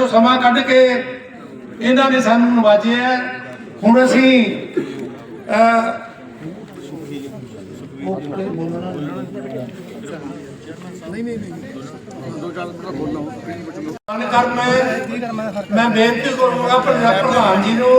ਵਿੱਚੋਂ ਸਮਾਂ ਕੱਢ ਕੇ ਇਹਨਾਂ ਨੇ ਸਾਨੂੰ ਨਵਾਜਿਆ ਹੁਣ ਅਸੀਂ ਮੈਂ ਬੇਨਤੀ ਕਰੂੰਗਾ ਪ੍ਰਧਾਨ ਜੀ ਨੂੰ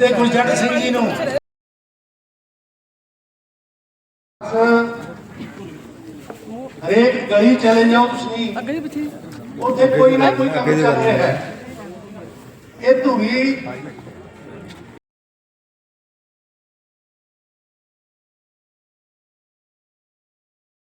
ਤੇ ਗੁਰਜੰਟ ਸਿੰਘ ਜੀ ਨੂੰ। ਹਰੇਕ ਗਲੀ ਚਲੇ ਜਾਓ ਤੁਸੀਂ। ਅੱਗੇ ਪਿੱਛੇ ਉੱਥੇ ਕੋਈ ਨਾ ਕੋਈ ਕੰਮ ਚੱਲ ਰਿਹਾ ਹੈ। ਇਹ ਧੂਰੀ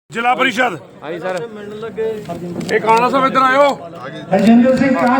ਜ਼ਿਲ੍ਹਾ ਪਰਿਸ਼ਦ। ਆਈ ਸਰ। ਮਿਲਣ ਲੱਗੇ ਇਹ ਕਾਣਾ ਸਾਹਿਬ ਇੱਧਰ ਆਇਓ। ਹਰਜਿੰਦਰ ਸਿੰਘ ਕਹਾਂ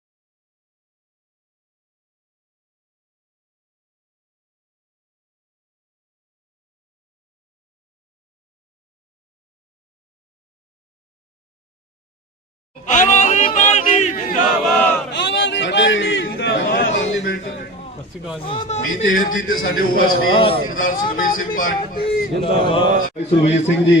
ਮੀਤੇਰ ਜੀ। ਤੇ ਸਾਡੇ ਓਐਸਡੀ ਸਰਦਾਰ ਸੁਖਬੀਰ ਸਿੰਘ ਪਾਰਕ ਜਿੰਦਾਬਾਦ। ਸੁਖਬੀਰ ਸਿੰਘ ਜੀ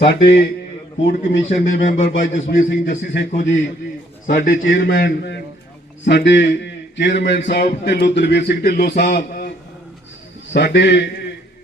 ਸਾਡੇ ਫੂਡ ਕਮਿਸ਼ਨ ਦੇ ਮੈਂਬਰ ਬਾਈ ਜਸਵੀਰ ਸਿੰਘ ਜੱਸੀ ਸੇਖੋ ਜੀ ਸਾਡੇ ਚੇਅਰਮੈਨ ਸਾਡੇ ਚੇਅਰਮੈਨ ਸਾਹਿਬ ਢਿੱਲੋਂ ਦਲਵੀਰ ਸਿੰਘ ਢਿੱਲੋਂ ਸਾਹਿਬ ਸਾਡੇ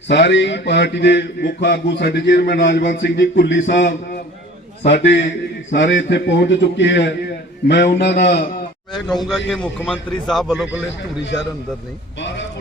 ਸਾਰੀ ਪਾਰਟੀ ਦੇ ਮੁੱਖ ਆਗੂ ਸਾਡੇ ਚੇਅਰਮੈਨ ਰਾਜਵੰਤ ਸਿੰਘ ਜੀ ਕੁੱਲੀ ਸਾਹਿਬ ਸਾਡੇ ਸਾਰੇ ਇੱਥੇ ਪਹੁੰਚ ਚੁੱਕੇ ਹੈ। ਮੈਂ ਉਹਨਾਂ ਦਾ ਮੈਂ ਕਹੂੰਗਾ ਕਿ ਮੁੱਖ ਮੰਤਰੀ ਸਾਹਿਬ ਵੱਲੋਂ ਕੱਲੇ ਧੂਰੀ ਸ਼ਹਿਰ ਅੰਦਰ ਨਹੀਂ,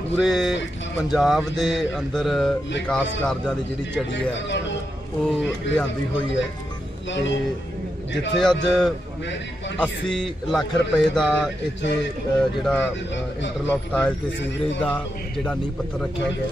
ਪੂਰੇ ਪੰਜਾਬ ਦੇ ਅੰਦਰ ਵਿਕਾਸ ਕਾਰਜਾਂ ਦੀ ਜਿਹੜੀ ਝੜੀ ਹੈ, ਉਹ ਲਿਆਂਦੀ ਹੋਈ ਹੈ ਤੇ ਜਿੱਥੇ ਅੱਜ 80 ਲੱਖ ਰੁਪਏ ਦਾ ਇੱਥੇ ਜਿਹੜਾ ਇੰਟਰਲੌਕ ਟਾਇਲ ਤੇ ਸੀਵਰੇਜ ਦਾ ਜਿਹੜਾ ਨੀਂਹ ਪੱਥਰ ਰੱਖਿਆ ਗਿਆ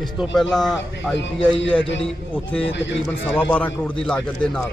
ਇਸ ਤੋਂ ਪਹਿਲਾਂ ਆਈਟੀਆਈ ਹੈ ਜਿਹੜੀ, ਉੱਥੇ ਤਕਰੀਬਨ 12.5 ਕਰੋੜ ਦੀ ਲਾਗਤ ਦੇ ਨਾਲ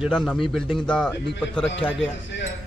ਜਿਹੜਾ ਨਵੀਂ ਬਿਲਡਿੰਗ ਦਾ ਨੀਂਹ ਪੱਥਰ ਰੱਖਿਆ ਗਿਆ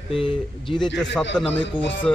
ਤੇ ਜਿਹਦੇ ਚ ਸੱਤ ਨਵੇਂ ਕੋਰਸ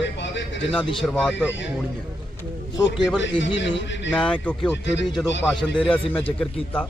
ਜਿਨ੍ਹਾਂ ਦੀ ਸ਼ੁਰੂਆਤ ਹੋਣੀ ਹੈ। ਸੋ ਕੇਵਲ ਇਹੀ ਨਹੀਂ, ਮੈਂ ਕਿਉਂਕਿ ਉੱਥੇ ਵੀ ਜਦੋਂ ਭਾਸ਼ਣ ਦੇ ਰਿਹਾ ਸੀ, ਮੈਂ ਜ਼ਿਕਰ ਕੀਤਾ।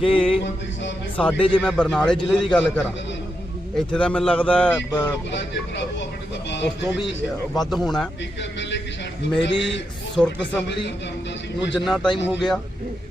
ਕਿ ਸਾਡੇ ਜੇ ਮੈਂ ਬਰਨਾਲੇ ਜ਼ਿਲ੍ਹੇ ਦੀ ਗੱਲ ਕਰਾਂ, ਇੱਥੇ ਤਾਂ ਮੈਨੂੰ ਲੱਗਦਾ ਉਸ ਤੋਂ ਵੀ ਵੱਧ ਹੋਣਾ ਮੇਰੀ ਸੁਰਤ ਅਸੈਂਬਲੀ ਨੂੰ ਜਿੰਨਾ ਟਾਈਮ ਹੋ ਗਿਆ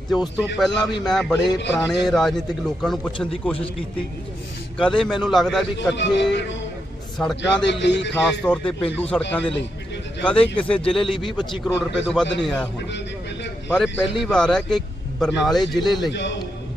ਤੇ ਉਸ ਤੋਂ ਪਹਿਲਾਂ ਵੀ ਮੈਂ ਬੜੇ ਪੁਰਾਣੇ ਰਾਜਨੀਤਿਕ ਲੋਕਾਂ ਨੂੰ ਪੁੱਛਣ ਦੀ ਕੋਸ਼ਿਸ਼ ਕੀਤੀ। ਕਦੇ ਮੈਨੂੰ ਲੱਗਦਾ ਵੀ ਇਕੱਠੇ ਸੜਕਾਂ ਦੇ ਲਈ, ਖਾਸ ਤੌਰ ਤੇ ਪਿੰਡੂ ਸੜਕਾਂ ਦੇ ਲਈ, ਕਦੇ ਕਿਸੇ ਜ਼ਿਲ੍ਹੇ ਲਈ 20 25 ਕਰੋੜ ਰੁਪਏ ਤੋਂ ਵੱਧ ਨਹੀਂ ਆਇਆ ਹੋਣਾ। ਪਰ ਇਹ ਪਹਿਲੀ ਵਾਰ ਹੈ ਕਿ ਬਰਨਾਲੇ ਜ਼ਿਲ੍ਹੇ ਲਈ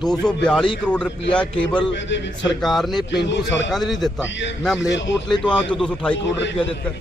242 ਕਰੋੜ ਰੁਪਇਆ ਕੇਵਲ ਸਰਕਾਰ ਨੇ ਪਿੰਡੂ ਸੜਕਾਂ ਦੇ ਲਈ ਦਿੱਤਾ। ਮੈਂ ਮਲੇਰਕੋਟਲੇ ਤੋਂ ਆ ਤੋਂ 228 ਕਰੋੜ ਰੁਪਇਆ ਦਿੱਤਾ।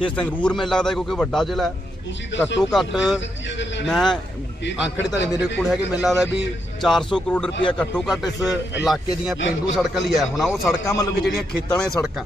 ਤੇ ਸੰਗਰੂਰ ਮੈਨੂੰ ਲੱਗਦਾ ਕਿਉਂਕਿ ਵੱਡਾ ਜ਼ਿਲ੍ਹਾ ਘੱਟੋ ਘੱਟ ਮੈਂ ਅੰਕੜੇ ਤਾਂ ਮੇਰੇ ਕੋਲ ਹੈਗੇ, ਮੈਨੂੰ ਲੱਗਦਾ ਵੀ 400 ਕਰੋੜ ਰੁਪਇਆ ਘੱਟੋ ਘੱਟ ਇਸ ਇਲਾਕੇ ਦੀਆਂ ਪਿੰਡੂ ਸੜਕਾਂ ਲਈ ਆਇਆ ਹੋਣਾ ਉਹ ਸੜਕਾਂ ਮਤਲਬ ਕਿ ਜਿਹੜੀਆਂ ਖੇਤਾਂ ਵਾਲੀਆਂ ਸੜਕਾਂ,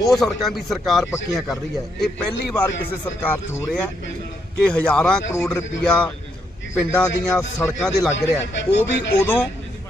ਉਹ ਸੜਕਾਂ ਵੀ ਸਰਕਾਰ ਪੱਕੀਆਂ ਕਰ ਰਹੀ ਹੈ। ਇਹ ਪਹਿਲੀ ਵਾਰ ਕਿਸੇ ਸਰਕਾਰ 'ਚ ਹੋ ਰਿਹਾ ਕਿ ਹਜ਼ਾਰਾਂ ਕਰੋੜ ਰੁਪਇਆ ਪਿੰਡਾਂ ਦੀਆਂ ਸੜਕਾਂ ਦੇ ਲੱਗ ਰਿਹਾ ਉਹ ਵੀ ਉਦੋਂ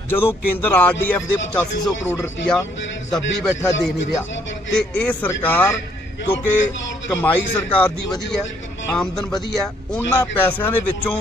ਜਦੋਂ ਕੇਂਦਰ ਆਰਡੀਐਫ ਦੇ 8500 ਕਰੋੜ ਰੁਪਇਆ ਦੱਬੀ ਬੈਠਾ ਦੇ ਨਹੀਂ ਰਿਹਾ। ਤੇ ਇਹ ਸਰਕਾਰ, ਕਿਉਂਕਿ ਕਮਾਈ ਸਰਕਾਰ ਦੀ ਵਧੀ ਹੈ, ਆਮਦਨ ਵਧੀ ਹੈ, ਉਹਨਾਂ ਪੈਸਿਆਂ ਦੇ ਵਿੱਚੋਂ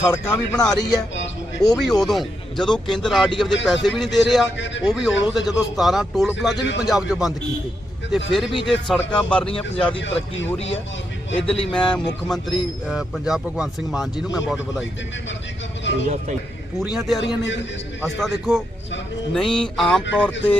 ਸੜਕਾਂ ਵੀ ਬਣਾ ਰਹੀ ਹੈ। ਉਹ ਵੀ ਉਦੋਂ ਜਦੋਂ ਕੇਂਦਰ ਆਰਡੀਐਫ ਦੇ ਪੈਸੇ ਵੀ ਨਹੀਂ ਦੇ ਰਿਹਾ, ਉਹ ਵੀ ਉਦੋਂ ਤੇ ਜਦੋਂ 17 ਟੋਲ ਪਲਾਜ਼ੇ ਵੀ ਪੰਜਾਬ 'ਚੋਂ ਬੰਦ ਕੀਤੇ। ਤੇ ਫਿਰ ਵੀ ਜੇ ਸੜਕਾਂ ਬਣ ਰਹੀਆਂ, ਪੰਜਾਬ ਦੀ ਤਰੱਕੀ ਹੋ ਰਹੀ ਹੈ ਇਹਦੇ ਲਈ ਮੈਂ ਮੁੱਖ ਮੰਤਰੀ ਪੰਜਾਬ ਭਗਵੰਤ ਸਿੰਘ ਮਾਨ ਜੀ ਨੂੰ ਮੈਂ ਬਹੁਤ ਵਧਾਈ ਦਿੰਦਾ। ਪੂਰੀਆਂ ਤਿਆਰੀਆਂ ਨੇ ਜੀ। ਅਸਤਾ ਦੇਖੋ ਨਹੀਂ ਆਮ ਤੌਰ ਤੇ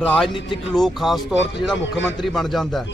ਰਾਜਨੀਤਿਕ ਲੋਕ ਖਾਸ ਤੌਰ ਤੇ ਜਿਹੜਾ ਮੁੱਖ ਮੰਤਰੀ ਬਣ ਜਾਂਦਾ ਹੈ,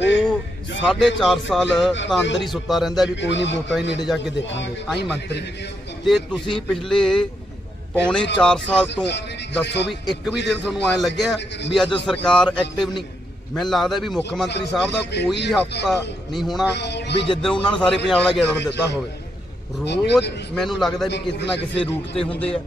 ਉਹ 4.5 ਸਾਲ ਤਾਂ ਅੰਦਰ ਹੀ ਸੁੱਤਾ ਰਹਿੰਦਾ ਵੀ ਕੋਈ ਨਹੀਂ ਵੋਟਾਂ ਹੀ ਨੇੜੇ ਜਾ ਕੇ ਦੇਖਾਂਗੇ। ਆਈ ਮੰਤਰੀ ਤੇ ਤੁਸੀਂ ਪਿਛਲੇ ਪੌਣੇ 4 ਸਾਲ ਤੋਂ ਦੱਸੋ ਵੀ ਇੱਕ ਵੀ ਦਿਨ ਤੁਹਾਨੂੰ ਐ ਲੱਗਿਆ ਵੀ ਅੱਜ ਸਰਕਾਰ ਐਕਟਿਵ ਨਹੀਂ? ਮੈਨੂੰ ਲੱਗਦਾ ਵੀ ਮੁੱਖ ਮੰਤਰੀ ਸਾਹਿਬ ਦਾ ਕੋਈ ਹਫਤਾ ਨਹੀਂ ਹੋਣਾ ਵੀ ਜਿੱਦਣ ਉਹਨਾਂ ਨੇ ਸਾਰੇ ਪੰਜਾਬ ਦਾ ਗੇੜਾ ਦਿੱਤਾ ਹੋਵੇ। ਰੋਜ਼ ਮੈਨੂੰ ਲੱਗਦਾ ਵੀ ਕਿਤੇ ਨਾ ਕਿਸੇ ਰੂਟ ਤੇ ਹੁੰਦੇ ਆ।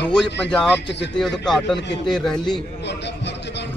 ਰੋਜ਼ ਪੰਜਾਬ 'ਚ ਕਿਤੇ ਉਦਘਾਟਨ, ਕਿਤੇ ਰੈਲੀ,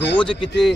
ਰੋਜ਼ ਕਿਤੇ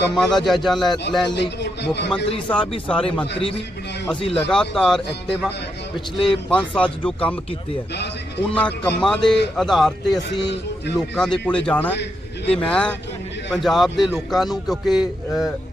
ਕੰਮਾਂ ਦਾ ਜਾਇਜ਼ਾ ਲੈ- ਲੈਣ ਲਈ। ਮੁੱਖ ਮੰਤਰੀ ਸਾਹਿਬ ਵੀ, ਸਾਰੇ ਮੰਤਰੀ ਵੀ, ਅਸੀਂ ਲਗਾਤਾਰ ਐਕਟਿਵ ਆ। ਪਿਛਲੇ 5 ਸਾਲ 'ਚ ਜੋ ਕੰਮ ਕੀਤੇ ਆ, ਉਹਨਾਂ ਕੰਮਾਂ ਦੇ ਆਧਾਰ ਤੇ ਅਸੀਂ ਲੋਕਾਂ ਦੇ ਕੋਲੇ ਜਾਣਾ। ਹੈ ਤੇ ਮੈਂ ਪੰਜਾਬ ਦੇ ਲੋਕਾਂ ਨੂੰ, ਕਿਉਂਕਿ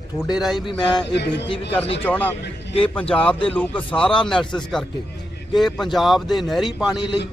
ਤੁਹਾਡੇ ਰਾਹੀਂ ਵੀ ਮੈਂ ਇਹ ਬੇਨਤੀ ਵੀ ਕਰਨੀ ਚਾਹਣਾ ਕਿ ਪੰਜਾਬ ਦੇ ਲੋਕ ਸਾਰਾ ਐਨਾਲਿਸਿਸ ਕਰਕੇ ਕਿ ਪੰਜਾਬ ਦੇ ਨਹਿਰੀ ਪਾਣੀ ਲਈ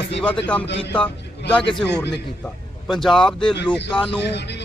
ਅਸੀਂ ਵੱਧ ਕੰਮ ਕੀਤਾ ਜਾਂ ਕਿਸੇ ਹੋਰ ਨੇ ਕੀਤਾ। ਪੰਜਾਬ ਦੇ ਲੋਕਾਂ ਨੂੰ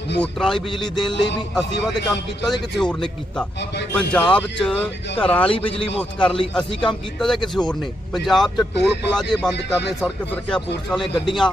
ਮੋਟਰਾਂ ਵਾਲੀ ਬਿਜਲੀ ਦੇਣ ਲਈ ਵੀ ਅਸੀਂ ਵੱਧ ਕੰਮ ਕੀਤਾ ਜਾਂ ਕਿਸੇ ਹੋਰ ਨੇ ਕੀਤਾ। ਪੰਜਾਬ 'ਚ ਘਰਾਂ ਵਾਲੀ ਬਿਜਲੀ ਮੁਫਤ ਕਰਨ ਲਈ ਅਸੀਂ ਕੰਮ ਕੀਤਾ ਜਾਂ ਕਿਸੇ ਹੋਰ ਨੇ। ਪੰਜਾਬ 'ਚ ਟੋਲ ਪਲਾਜ਼ੇ ਬੰਦ ਕਰਨੇ, ਸੜਕ ਸੁਰੱਖਿਆ ਪੁਲਿਸ ਵਾਲੀਆਂ ਗੱਡੀਆਂ,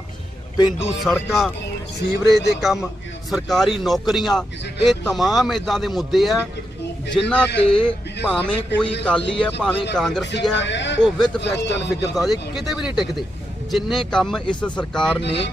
ਪਿੰਡੂ ਸੜਕਾਂ, ਸੀਵਰੇਜ ਦੇ ਕੰਮ ਸਰਕਾਰੀ ਨੌਕਰੀਆਂ ਇਹ तमाम ਇਦਾਂ ਦੇ ਮੁੱਦੇ ਆ ਜਿਨ੍ਹਾਂ ਤੇ ਭਾਵੇਂ ਕੋਈ ਅਕਾਲੀ ਹੈ ਭਾਵੇਂ ਕਾਂਗਰਸੀ ਹੈ ਉਹ ਵਿਦ ਫੈਕਟ ਐਂਡ ਫਿਗਰਸ ਆ ਜੇ ਕਿਤੇ ਵੀ ਨਹੀਂ ਟਿਕਦੇ ਜਿੰਨੇ ਕੰਮ ਇਸ ਸਰਕਾਰ ਨੇ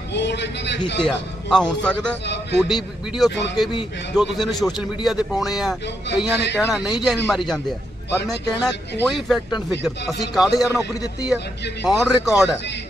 ਕੀਤੇ ਆ ਆ ਹੋ ਸਕਦਾ ਤੁਹਾਡੀ ਵੀਡੀਓ ਸੁਣ ਕੇ ਵੀ ਜੋ ਤੁਸੀਂ ਇਹਨੂੰ ਸੋਸ਼ਲ ਮੀਡੀਆ ਤੇ ਪਾਉਣੇ ਆ ਕਈਆਂ ਨੇ ਕਹਿਣਾ ਨਹੀਂ ਜੀ ਐਵੇਂ ਮਾਰੀ ਜਾਂਦੇ ਆ ਪਰ ਮੈਂ ਕਹਿਣਾ ਕੋਈ ਫੈਕਟ ਐਂਡ ਫਿਗਰ ਅਸੀਂ 61000 ਨੌਕਰੀ ਦਿੱਤੀ ਹੈ ਔਨ ਰਿਕਾਰਡ ਹੈ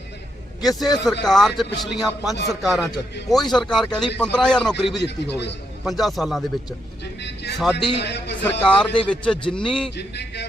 ਕਿਸੇ ਸਰਕਾਰ 'ਚ ਪਿਛਲੀਆਂ ਪੰਜ ਸਰਕਾਰਾਂ 'ਚ, ਕੋਈ ਸਰਕਾਰ ਕਹਿੰਦੀ 15000 ਨੌਕਰੀ ਵੀ ਦਿੱਤੀ ਹੋਵੇ 50 ਸਾਲਾਂ ਦੇ ਵਿੱਚ। ਸਾਡੀ ਸਰਕਾਰ ਦੇ ਵਿੱਚ ਜਿੰਨੀ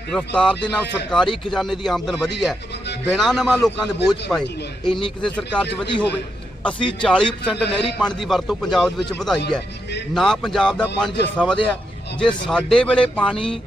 ਰਫਤਾਰ ਦੇ ਨਾਲ ਸਰਕਾਰੀ ਖਜ਼ਾਨੇ ਦੀ ਆਮਦਨ ਵਧੀ ਹੈ, ਬਿਨਾਂ ਨਵਾਂ ਲੋਕਾਂ ਦੇ ਬੋਝ ਪਾਏ, ਇੰਨੀ ਕਿਸੇ ਸਰਕਾਰ 'ਚ ਵਧੀ ਹੋਵੇ। ਅਸੀਂ 40% ਨਹਿਰੀ ਪਾਣੀ ਦੀ ਵਰਤੋਂ ਪੰਜਾਬ ਦੇ ਵਿੱਚ ਵਧਾਈ ਹੈ। ਨਾ ਪੰਜਾਬ ਦਾ ਪਾਣੀ 'ਚ ਹਿੱਸਾ ਵਧਿਆ। ਜੇ ਸਾਡੇ ਵੇਲੇ ਪਾਣੀ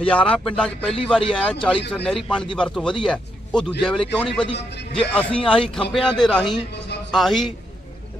ਹਜ਼ਾਰਾਂ ਪਿੰਡਾਂ 'ਚ ਪਹਿਲੀ ਵਾਰੀ ਆਇਆ 40% ਨਹਿਰੀ ਪਾਣੀ ਦੀ ਵਰਤੋਂ ਵਧੀ ਹੈ ਉਹ ਦੂਜੇ ਵੇਲੇ ਕਿਉਂ ਨਹੀਂ ਵਧੀ? ਜੇ ਅਸੀਂ ਆਹੀ ਖੰਭਿਆਂ ਦੇ ਰਾਹੀਂ ਆਹੀ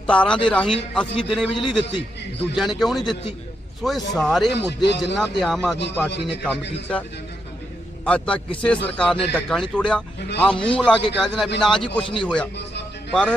ਤਾਰਾਂ ਦੇ ਰਾਹੀਂ ਅਸੀਂ ਦਿਨੇ ਬਿਜਲੀ ਦਿੱਤੀ ਦੂਜਿਆਂ ਨੇ ਕਿਉਂ ਨਹੀਂ ਦਿੱਤੀ? ਸੋ ਇਹ ਸਾਰੇ ਮੁੱਦੇ ਜਿਨ੍ਹਾਂ ਤੇ ਆਮ ਆਦਮੀ ਪਾਰਟੀ ਨੇ ਕੰਮ ਕੀਤਾ ਅੱਜ ਤੱਕ ਕਿਸੇ ਸਰਕਾਰ ਨੇ ਡੱਕਾ ਨਹੀਂ ਤੋੜਿਆ। ਹਾਂ ਮੂੰਹ ਲਾ ਕੇ ਕਹਿ ਦੇਣਾ ਵੀ ਨਾ ਜੀ ਕੁਝ ਨਹੀਂ ਹੋਇਆ। ਪਰ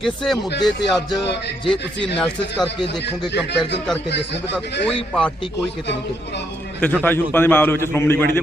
ਕਿਸੇ ਮੁੱਦੇ ਤੇ ਅੱਜ ਜੇ ਤੁਸੀਂ ਐਨਾਲਿਸਿਸ ਕਰਕੇ ਦੇਖੋਗੇ ਕੰਪੈਰੀਜ਼ਨ ਕਰਕੇ ਦੇਖੋਗੇ ਤਾਂ ਕੋਈ ਪਾਰਟੀ ਕੋਈ ਕਿਤੇ ਨਹੀਂ ਟਿਕਦੀ ਤੇ ਛੋਟਾ ਰੂਪਾਂ ਦੇ ਮਾਮਲੇ ਵਿੱਚ ਸ਼੍ਰੋਮਣੀ ਕਮੇਟੀ ਦੇ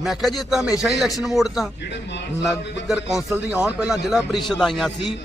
ਮੈਂ ਕਿਹਾ ਜੀ ਇਹ ਤਾਂ ਹਮੇਸ਼ਾ ਹੀ ਇਲੈਕਸ਼ਨ ਮੋਡ ਤਾਂ। ਨਗਰ ਕੌਂਸਲ ਦੀਆਂ ਆਉਣ ਪਹਿਲਾਂ ਜ਼ਿਲ੍ਹਾ ਪ੍ਰੀਸ਼ਦ ਆਈਆਂ ਸੀ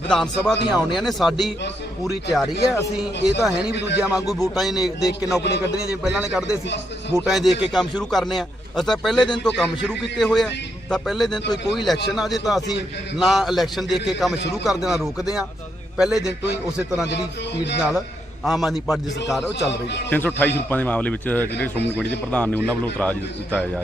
ਵਿਧਾਨ ਸਭਾ ਦੀਆਂ ਆਉਣੀਆਂ ਨੇ, ਸਾਡੀ ਪੂਰੀ ਤਿਆਰੀ ਹੈ। ਅਸੀਂ ਇਹ ਤਾਂ ਹੈ ਨਹੀਂ ਵੀ ਦੂਜਿਆਂ ਵਾਂਗੂ ਵੋਟਾਂ ਹੀ ਨੇ- ਦੇਖ ਕੇ ਨੌਕਰੀਆਂ ਕੱਢਣੀਆਂ, ਜਿਵੇਂ ਪਹਿਲਾਂ ਨੇ ਕੱਢਦੇ ਸੀ, ਵੋਟਾਂ ਹੀ ਦੇਖ ਕੇ ਕੰਮ ਸ਼ੁਰੂ ਕਰਨੇ ਆ। ਅਸੀਂ ਤਾਂ ਪਹਿਲੇ ਦਿਨ ਤੋਂ ਕੰਮ ਸ਼ੁਰੂ ਕੀਤੇ ਹੋਏ ਆ, ਤਾਂ ਪਹਿਲੇ ਦਿਨ ਤੋਂ ਹੀ ਕੋਈ ਇਲੈਕਸ਼ਨ ਆ ਜੇ ਤਾਂ ਅਸੀਂ ਨਾ ਇਲੈਕਸ਼ਨ ਦੇਖ ਕੇ ਕੰਮ ਸ਼ੁਰੂ ਕਰਦੇ ਨਾ ਰੋਕਦੇ ਆ। ਪਹਿਲੇ ਦਿਨ ਤੋਂ ਹੀ ਉਸੇ ਤਰ੍ਹਾਂ ਜਿਹੜੀ ਸਪੀਡ ਨਾਲ ਆਮ ਆਦਮੀ ਪਾਰਟੀ ਦੀ ਸਰਕਾਰ ਹੈ ਉਹ ਚੱਲ ਰਹੀ ਹੈ 328 ਰੂਪਾਂ ਦੇ ਮਾਮਲੇ ਵਿੱਚ ਜਿਹੜੇ ਸ਼੍ਰੋਮਣੀ ਕਮੇਟੀ ਦੇ ਪ੍ਰਧਾਨ ਨੇ ਉਹਨਾਂ ਵੱਲੋਂ ਇਤਰਾਜ਼ ਜਤਾਇਆ ਜਾ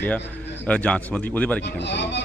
ਰਿਹਾ ਅ, ਜਾਂਚ ਸੰਬੰਧੀ। ਉਹਦੇ ਬਾਰੇ ਕੀ ਕਹਿਣਾ ਚਾਹੁੰਦੇ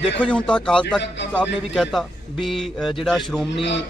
ਦੇਖੋ ਜੀ ਹੁਣ ਤਾਂ ਅਕਾਲ ਤਖਤ ਸਾਹਿਬ ਨੇ ਵੀ ਕਹਿਤਾ ਵੀ ਅ, ਜਿਹੜਾ ਸ਼੍ਰੋਮਣੀ ਅ,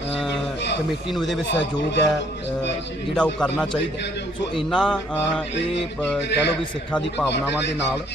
ਕਮੇਟੀ ਨੂੰ ਇਹਦੇ ਵਿੱਚ ਸਹਿਯੋਗ ਹੈ ਅ, ਜਿਹੜਾ ਉਹ ਕਰਨਾ ਚਾਹੀਦਾ। ਸੋ ਇੰਨਾ ਅ, ਇਹ ਅ, ਕਹਿ ਲਓ ਵੀ ਸਿੱਖਾਂ ਦੀ ਭਾਵਨਾਵਾਂ ਦੇ ਨਾਲ ਅ,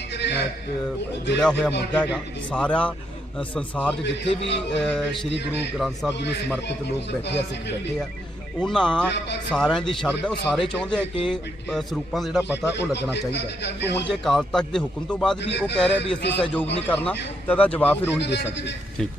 ਕ- ਜੁੜਿਆ ਹੋਇਆ ਮੁੱਦਾ ਹੈਗਾ। ਸਾਰਾ ਅ, ਸੰਸਾਰ 'ਚ ਜਿੱਥੇ ਵੀ ਅ, ਸ੍ਰੀ ਗੁਰੂ ਗ੍ਰੰਥ ਸਾਹਿਬ ਜੀ ਨੂੰ ਸਮਰਪਿਤ ਲੋਕ ਬੈਠੇ ਆ ਸਿੱਖ ਬੈਠੇ ਆ ਉਹਨਾਂ ਸਾਰਿਆਂ ਦੀ ਸ਼ਰਧਾ, ਉਹ ਸਾਰੇ ਚਾਹੁੰਦੇ ਆ ਕਿ ਸਰੂਪਾਂ ਦਾ ਜਿਹੜਾ ਪਤਾ ਉਹ ਲੱਗਣਾ ਚਾਹੀਦਾ। ਸੋ ਹੁਣ ਜੇ ਅਕਾਲ ਤਖਤ ਦੇ ਹੁਕਮ ਤੋਂ ਬਾਅਦ ਵੀ ਉਹ ਕਹਿ ਰਿਹਾ ਵੀ ਅਸੀਂ ਸਹਿਯੋਗ ਨਹੀਂ ਕਰਨਾ, ਤਾਂ ਇਹਦਾ ਜਵਾਬ ਫਿਰ ਉਹੀ ਦੇ ਸਕਦੇ। ਠੀਕ